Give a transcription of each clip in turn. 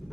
I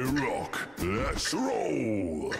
rock. Let's roll.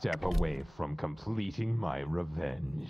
Step away from completing my revenge.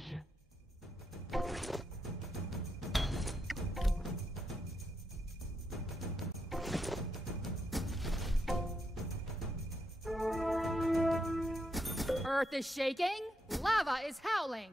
Earth is shaking, lava is howling.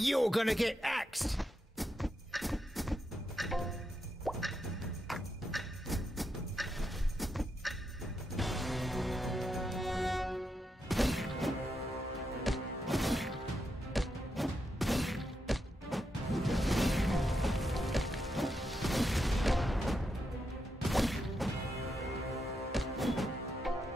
You're gonna get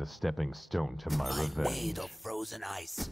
not a stepping stone to my I'm revenge. made of frozen ice.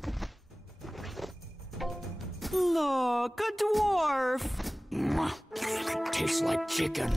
Look, a dwarf! Mwah. Tastes like chicken.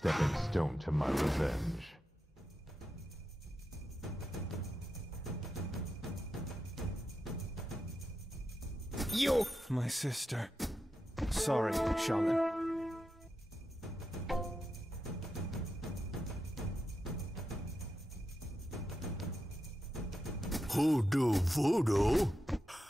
Stepping stone to my revenge. You My sister. Sorry, shaman. Who do voodoo?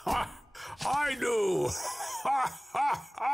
Ha! I do! Ha ha ha!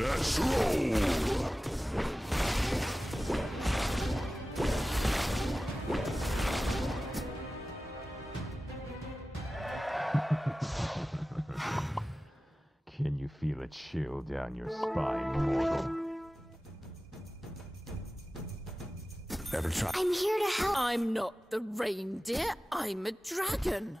I'm not the reindeer, I'm a dragon.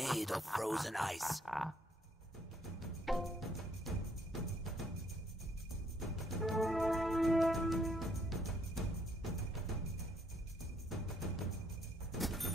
Made of frozen ice.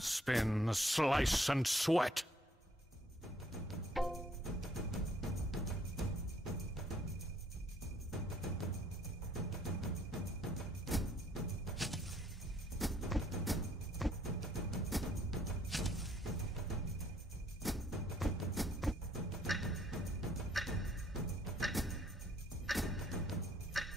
Spin, slice, and sweat.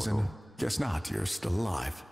Poison? Guess not, you're still alive.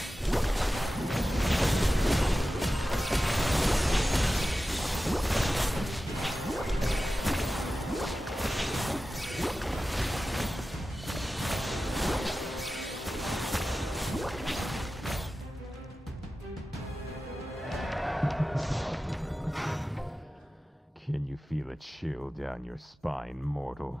Chill down your spine, mortal?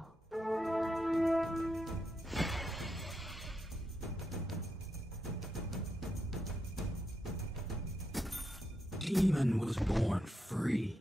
Demon was born free,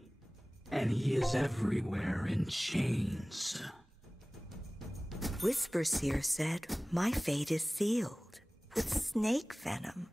and he is everywhere in chains. Whisper Seer said, My fate is sealed with snake venom.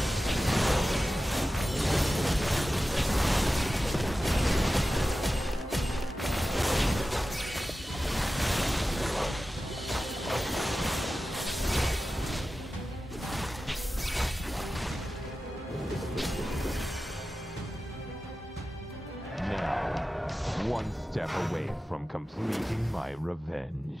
Away from completing my revenge.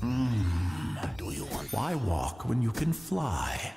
Hmm, want? Why walk when you can fly?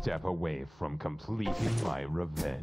Step away from completing my revenge.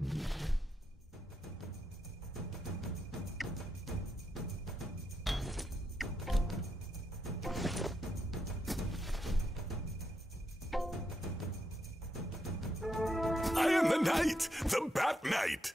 I am the the Bat Knight.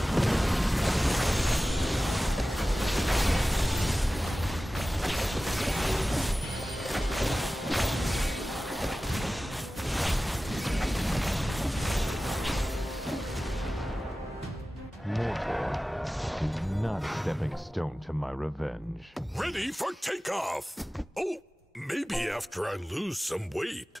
Ready off. Oh, maybe after I lose some weight.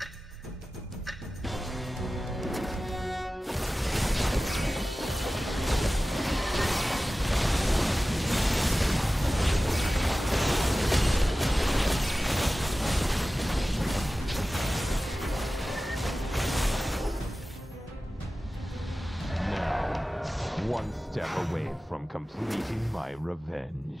Step away from completing my revenge.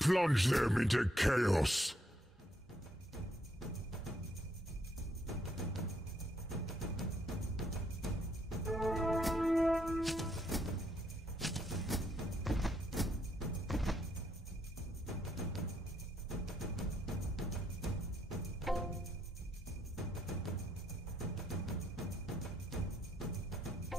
Plunge them into chaos.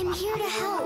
I'm here to help.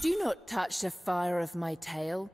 Do not touch the fire of my tail,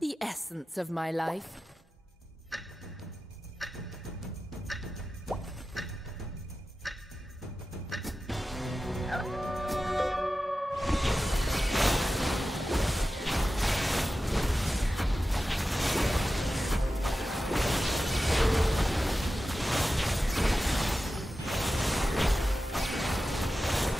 the essence of my life.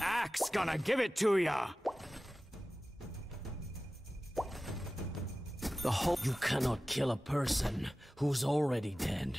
Axe gonna give it to ya! The whole- You cannot kill a person who's already dead.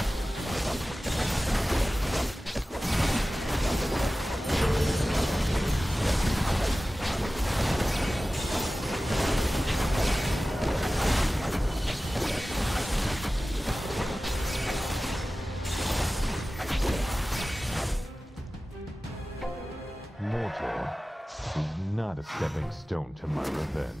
a stepping stone to my revenge.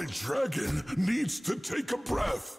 My dragon needs to take a breath.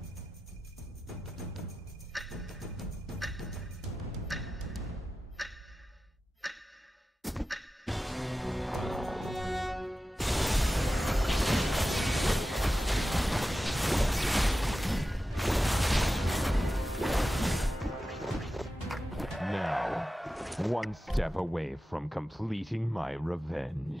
One step away from completing my revenge.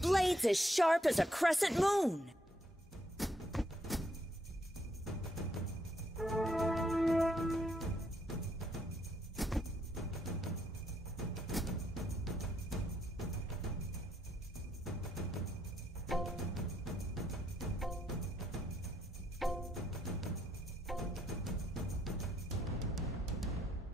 Blades as sharp as a crescent moon.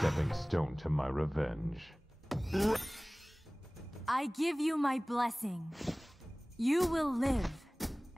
Stepping stone to my revenge. I give you my blessing. You will live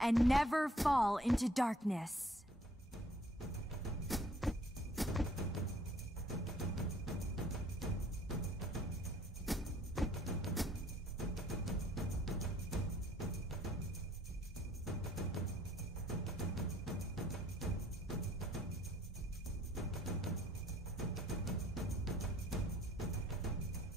and never fall into darkness.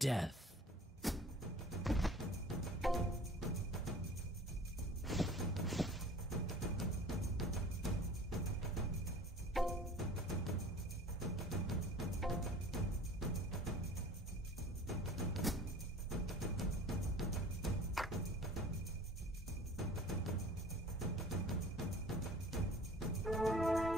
Death.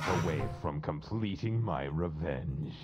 Step away from completing my revenge.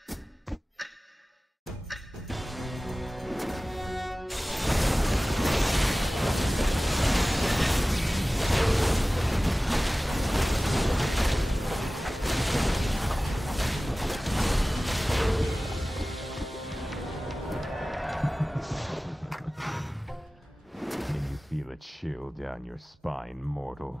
Chill down your spine, mortal.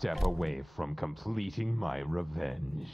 Step away from completing my revenge.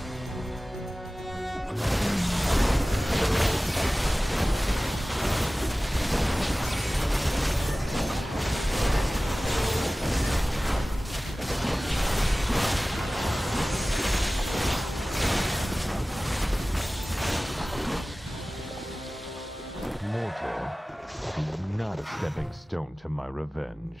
Stone to my revenge.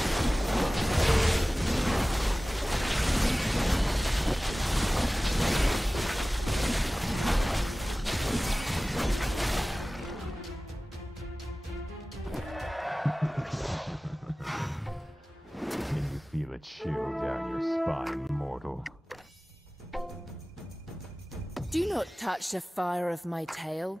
Do not touch the fire of my tail,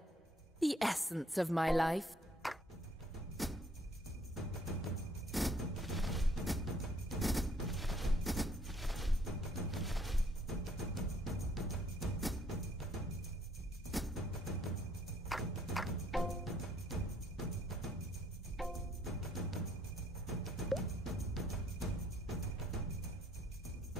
the essence of my life.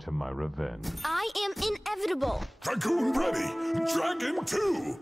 To my revenge. I am inevitable. Dragoon ready! Dragon 2!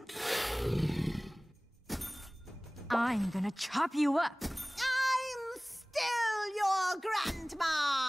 I'm gonna chop you up. I'm still your grandma!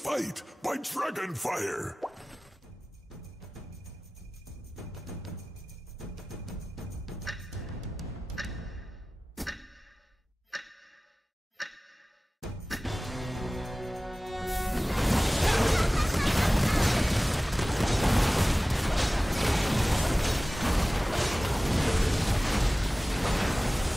Fight by Dragonfire!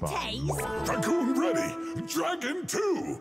Down wants your taste? Dragoon ready! Dragon 2!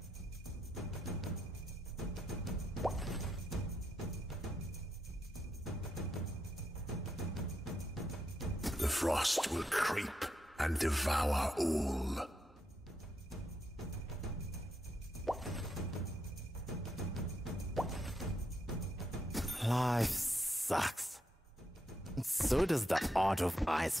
Art of ice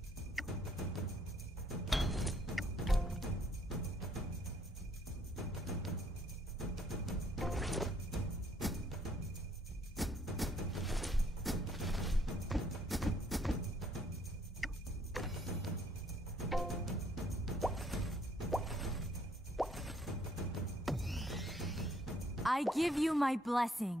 I give you my blessing.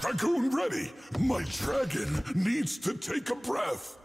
Dragoon ready! My dragon needs to take a breath!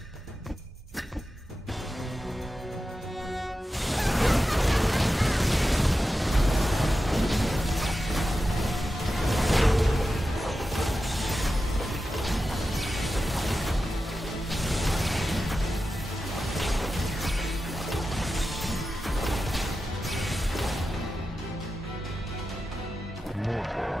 Mortal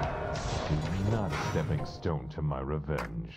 not a stepping stone to my revenge.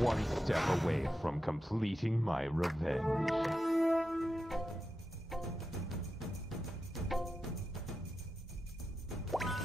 One step away from completing my revenge.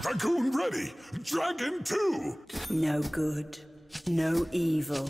Tycoon ready! Dragon 2! No good, no evil,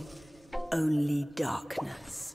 only darkness.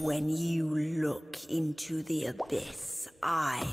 When you look into the abyss, I.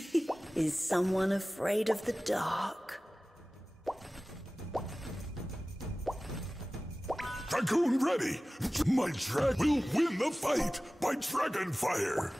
Is someone afraid of the dark? Dragoon ready! My drag will win the fight by dragon fire!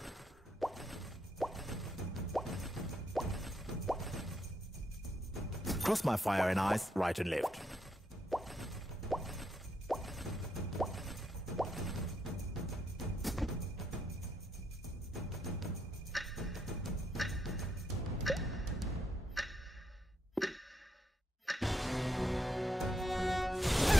Cross my fire and ice, right and left.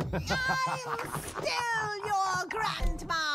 Still your grandma!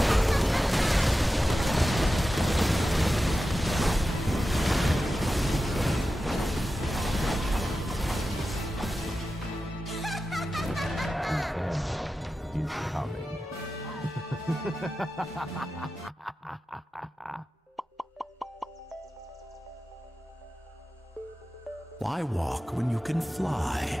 Why walk when you can fly?